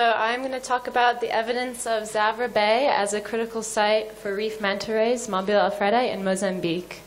so I'm going to talk about the evidence of Závora Bay as a critical site for reef manta rays, Mobula alfredi, in Mozambique.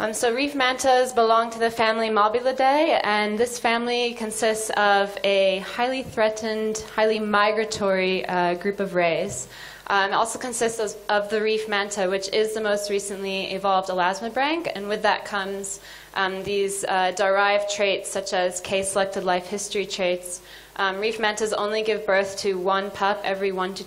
Um, so reef mantas belong to the family Mobulidae, and this family consists of a highly threatened, highly migratory uh, group of rays. Um, it also consists of, of, the reef manta, which is the most recently evolved elasmobranch, and with that comes um, these uh, derived traits such as K-selected life history traits. Um, reef mantas only give birth to one pup every one to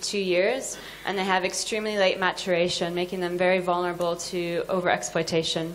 two years, and they have extremely late maturation, making them very vulnerable to overexploitation.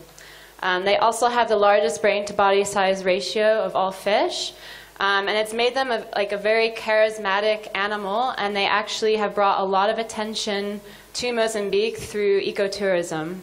Um, they also have the largest brain to body size ratio of all fish. Um, and it's made them a, like a very charismatic animal, and they actually have brought a lot of attention to Mozambique through ecotourism.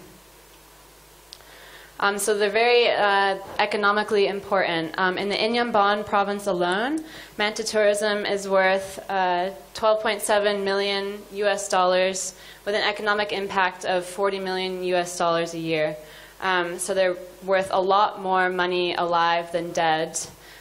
Um, so they're very uh, economically important. Um, in the Inhambane province alone, manta tourism is worth uh, 12.7 million US dollars with an economic impact of 40 million US dollars a year. Um, so they're worth a lot more money alive than dead.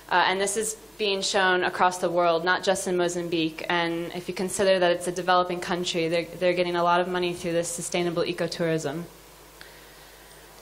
Uh, and this is being shown across the world, not just in Mozambique. And if you consider that it's a developing country, they're, they're getting a lot of money through this sustainable ecotourism.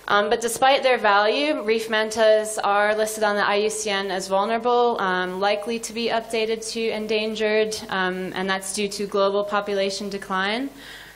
Um, but despite their value, reef mantas are listed on the IUCN as vulnerable, um, likely to be updated to endangered, um, and that's due to global population decline.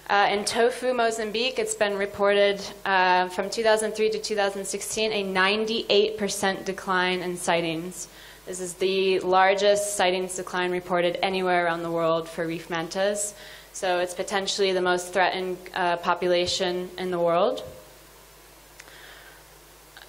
Uh, in Tofo, Mozambique, it's been reported uh, from 2003 to 2016 a 98% decline in sightings. This is the largest sightings decline reported anywhere around the world for reef mantas. So it's potentially the most threatened uh, population in the world.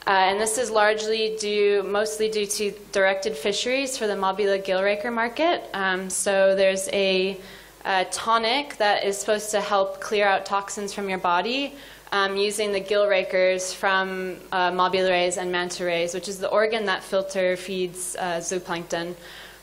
Uh, and this is largely due, mostly due to directed fisheries for the Mobula gillraker market. Um, so there's a a tonic that is supposed to help clear out toxins from your body um, using the gill rakers from uh, mobula rays and manta rays, which is the organ that filter feeds uh, zooplankton.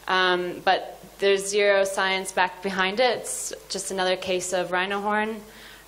Um, but there's zero science back behind it. It's just another case of rhino horn.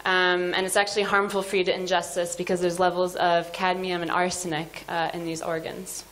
Um, and it's actually harmful for you to ingest this because there's levels of cadmium and arsenic uh, in these organs.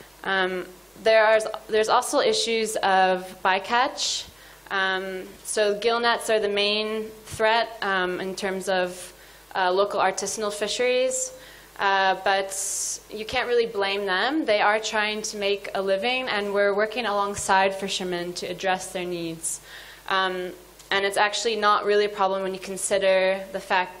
Um, there are, there's also issues of bycatch. Um, so gill nets are the main threat um, in terms of uh, local artisanal fisheries, uh, but you can't really blame them. They are trying to make a living, and we're working alongside fishermen to address their needs. Um, and it's actually not really a problem when you consider the fact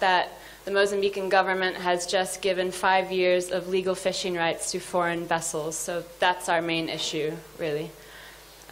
that the Mozambican government has just given five years of legal fishing rights to foreign vessels. So that's our main issue, really.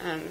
Um,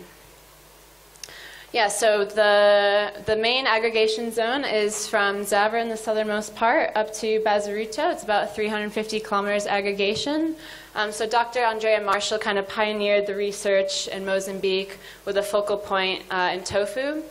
yeah, so the, the main aggregation zone is from Závora in the southernmost part up to Bazaruto. It's about 350 kilometers aggregation. Um, so Dr. Andrea Marshall kind of pioneered the research in Mozambique with a focal point uh, in Tofo.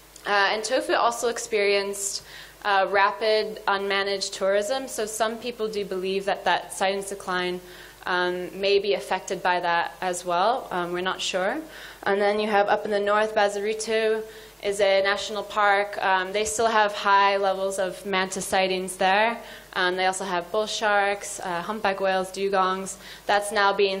Uh, and Tofo also experienced uh, rapid unmanaged tourism. So some people do believe that that sightings decline um, may be affected by that as well. Um, we're not sure. And then you have up in the north, Bazaruto is a national park. Um, they still have high levels of manta sightings there. Um, they also have bull sharks, uh, humpback whales, dugongs. That's now being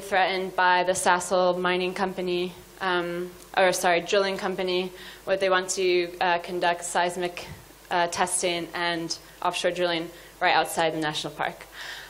threatened by the Sasol mining company, um, or sorry, drilling company, where they want to uh, conduct seismic uh, testing and offshore drilling right outside the national park.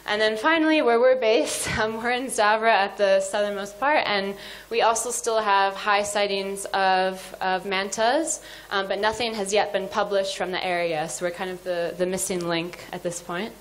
And then finally, where we're based, um, we're in Závora at the southernmost part, and we also still have high sightings of, of mantas, um, but nothing has yet been published from the area, so we're kind of the, the missing link at this point.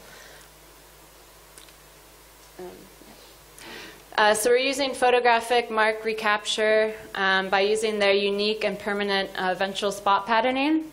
Uh, so we're using photographic mark recapture um, by using their unique and permanent uh, ventral spot patterning.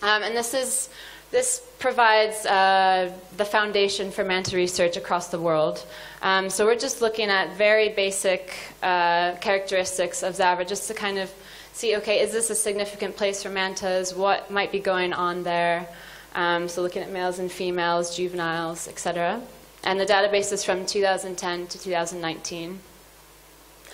Um, and this is this provides uh, the foundation for manta research across the world. Um, so we're just looking at very basic uh, characteristics of Závora just to kind of see, okay, is this a significant place for mantas? What might be going on there? Um, so looking at males and females, juveniles, etc. And the database is from 2010 to 2019.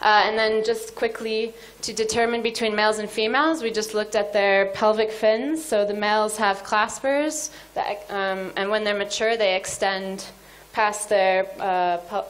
Uh, and then just quickly to determine between males and females, we just looked at their pelvic fins. So the males have claspers, that, um, and when they're mature, they extend past their uh,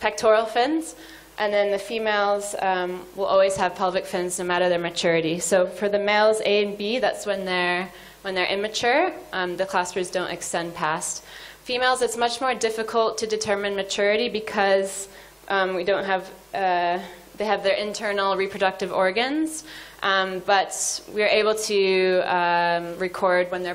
pectoral fins. And then the females um, will always have pelvic fins no matter their maturity. So for the males A and B, that's when they're when they're immature. Um, the claspers don't extend past. Females, it's much more difficult to determine maturity because um, we don't have uh, they have their internal reproductive organs. Um, but we're able to um, record when they're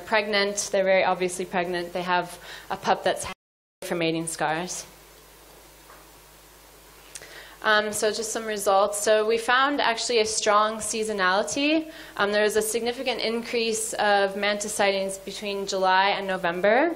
pregnant. They're very obviously pregnant. They have a pup that's for mating scars. Um, so just some results. So we found actually a strong seasonality. Um, there was a significant increase of mantis sightings between July and November.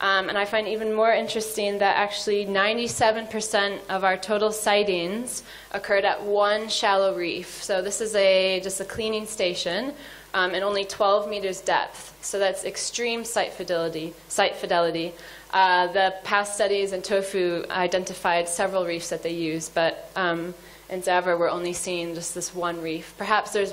Um, and I find even more interesting that actually 97% of our total sightings occurred at one shallow reef. So this is a just a cleaning station um, and only 12 meters depth. So that's extreme site fidelity. Site fidelity. Uh, the past studies in Tofo identified several reefs that they use, but um, in Závora we're only seeing just this one reef. Perhaps there's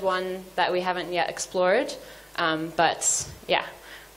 one that we haven't yet explored, um, but yeah,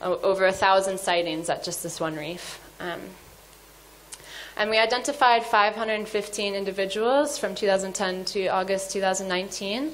over a thousand sightings at just this one reef. Um, and we identified 515 individuals from 2010 to August 2019.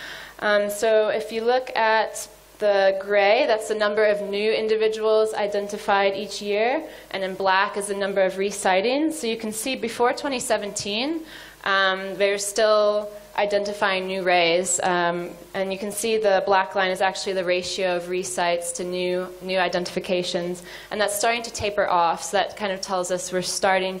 Um, so if you look at the gray, that's the number of new individuals identified each year, and in black is the number of resightings. So you can see before 2017, um, there's still identifying new rays, um, and you can see the black line is actually the ratio of resights to new new identifications, and that's starting to taper off. So that kind of tells us we're starting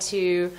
to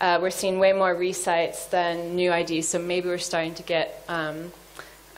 uh, we're seeing way more resights than new IDs. So maybe we're starting to get um,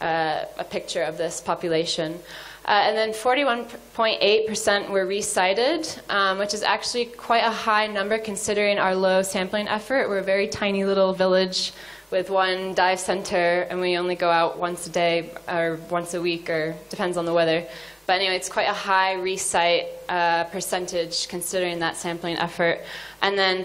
uh, a picture of this population. Uh, and then 41.8% were resighted, um, which is actually quite a high number considering our low sampling effort. We're a very tiny little village with one dive center, and we only go out once a day or once a week, or depends on the weather. But anyway, it's quite a high resight uh, percentage considering that sampling effort. And then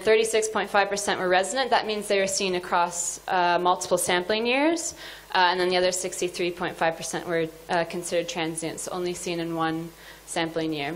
36.5% were resident. That means they were seen across uh, multiple sampling years. Uh, and then the other 63.5% were uh, considered transient, so only seen in one sampling year.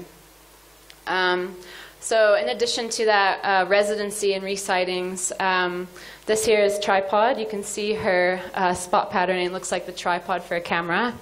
Um, so, in addition to that uh, residency and resightings, um, this here is tripod. You can see her uh, spot patterning. looks like the tripod for a camera.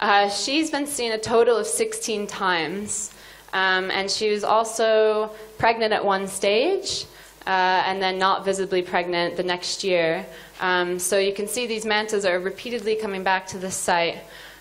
Uh, she's been seen a total of 16 times, um, and she was also pregnant at one stage. Uh, and then not visibly pregnant the next year. Um, so you can see these mantas are repeatedly coming back to this site.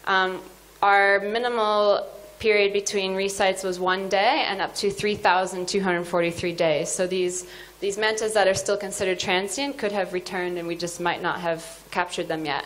Um, our minimal period between resights was one day and up to 3,243 days. So these, these mantas that are still considered transient could have returned and we just might not have captured them yet.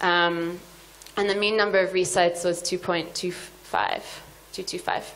Um, and the mean number of resights was 2.25, 225.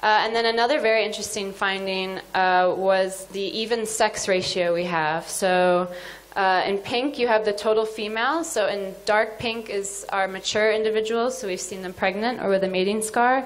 Uh, and then another very interesting finding uh, was the even sex ratio we have. So uh, in pink, you have the total females. So in dark pink is our mature individuals, so we've seen them pregnant or with a mating scar.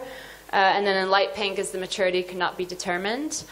Uh, and then in light pink is the maturity cannot be determined.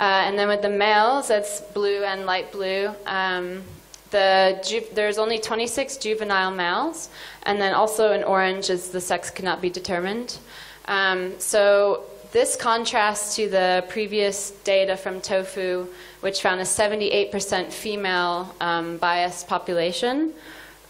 Uh, and then with the males, that's blue and light blue. Um, the there's only 26 juvenile males, and then also in orange is the sex cannot be determined. Um, so this contrasts to the previous data from Tofo, which found a 78% female um, biased population.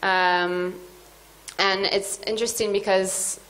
Um, and it's interesting because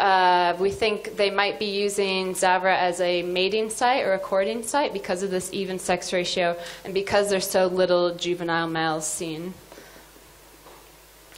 uh, we think they might be using Závora as a mating site or a courting site because of this even sex ratio and because there's so little juvenile males seen.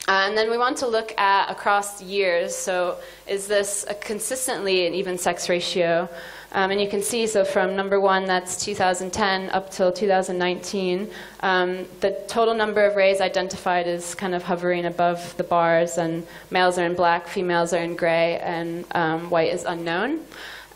Uh, and then we want to look at across years. So, is this consistently an even sex ratio? Um, and you can see, so from number one, that's 2010 up till 2019, um, the total number of rays identified is kind of hovering above the bars, and males are in black, females are in gray, and um, white is unknown.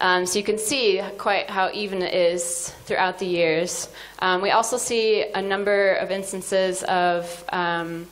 Um, so you can see quite how even it is throughout the years. Um, we also see a number of instances of um,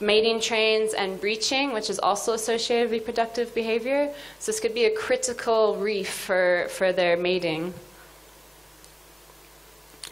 mating trains and breaching, which is also associated with reproductive behavior. So this could be a critical reef for, for their mating.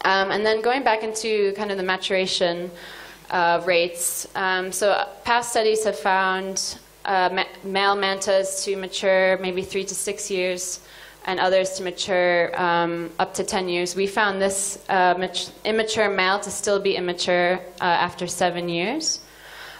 Um, and then going back into kind of the maturation uh, rates. Um, so past studies have found uh, ma- male mantas to mature maybe three to six years and others to mature um, up to 10 years. We found this uh, immature male to still be immature uh, after seven years.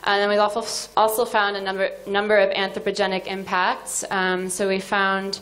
And then we've also, also found a number, number of anthropogenic impacts. Um, so we found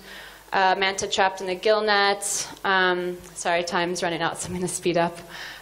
uh, manta trapped in the gill net. Um, sorry, time's running out, so I'm going to speed up.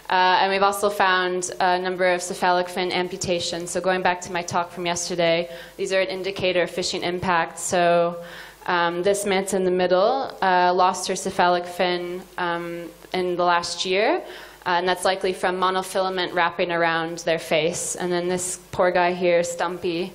Uh, and we've also found a number of cephalic fin amputations. So going back to my talk from yesterday, these are an indicator of fishing impact. So um, this manta in the middle uh, lost her cephalic fin um, in the last year, uh, and that's likely from monofilament wrapping around their face. And then this poor guy here, Stumpy,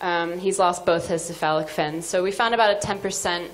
um, he's lost both his cephalic fins. So we found about a 10%,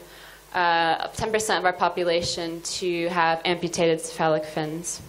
uh, 10% of our population to have amputated cephalic fins.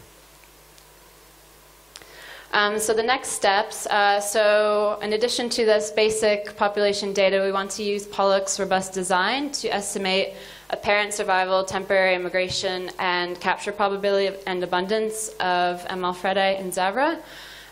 Um, so the next steps, uh, so in addition to this basic population data, we want to use Pollock's robust design to estimate apparent survival, temporary immigration, and capture probability and abundance of M. alfredi and Závora.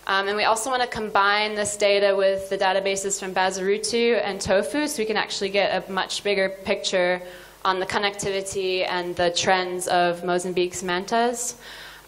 Um, and we also want to combine this data with the databases from Bazaruto and Tofo so we can actually get a much bigger picture on the connectivity and the trends of Mozambique's mantas.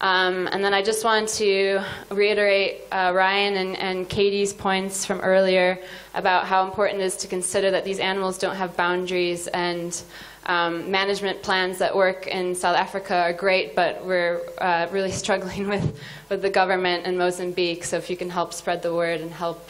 Um, and then I just want to reiterate uh, Ryan and, and, Katie's points from earlier about how important it is to consider that these animals don't have boundaries and um, management plans that work in South Africa are great, but we're uh, really struggling with, with the government in Mozambique. So if you can help spread the word and help,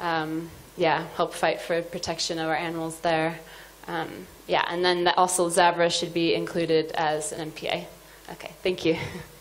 um, yeah, help fight for protection of our animals there. Um, yeah, and then also Závora should be included as an MPA. Okay, thank you.